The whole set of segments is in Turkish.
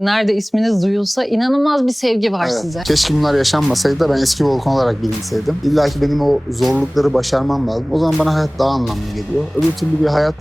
Nerede isminiz duyulsa inanılmaz bir sevgi var Evet. size. Keşke bunlar yaşanmasaydı da ben eski volkan olarak bilinseydim. İlla ki benim o zorlukları başarmam lazım. O zaman bana hayat daha anlamlı geliyor. Öbür türlü bir hayat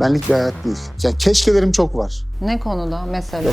benlik bir hayat değil. Yani keşkelerim çok var. Ne konuda mesela?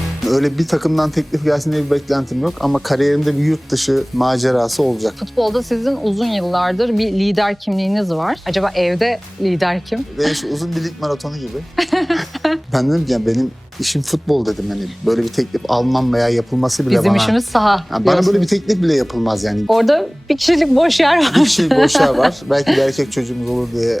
Öyle bir takımdan teklif gelsin diye bir beklentim yok ama kariyerimde bir yurt dışı macerası olacak. Futbolda sizin uzun yıllardır bir lider kimliğiniz var. Acaba evde lider kim? Ve şu uzun bir lig maratonu gibi. ben dedim ki yani benim işim futbol dedim. Hani böyle bir teklif almam veya yapılması bile Bizim bana... işimiz saha. Yani bana böyle bir teklif bile yapılmaz yani. Orada bir kişilik boş yer var. Bir şey boşlar var. Belki bir erkek çocuğumuz olur diye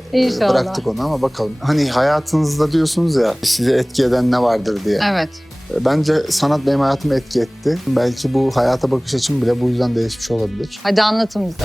İnşallah. bıraktık onu ama bakalım. Hani hayatınızda diyorsunuz ya sizi etki eden ne vardır diye. Evet. Bence sanat benim hayatımı etki etti. Belki bu hayata bakış açım bile bu yüzden değişmiş olabilir. Hadi anlatın bize.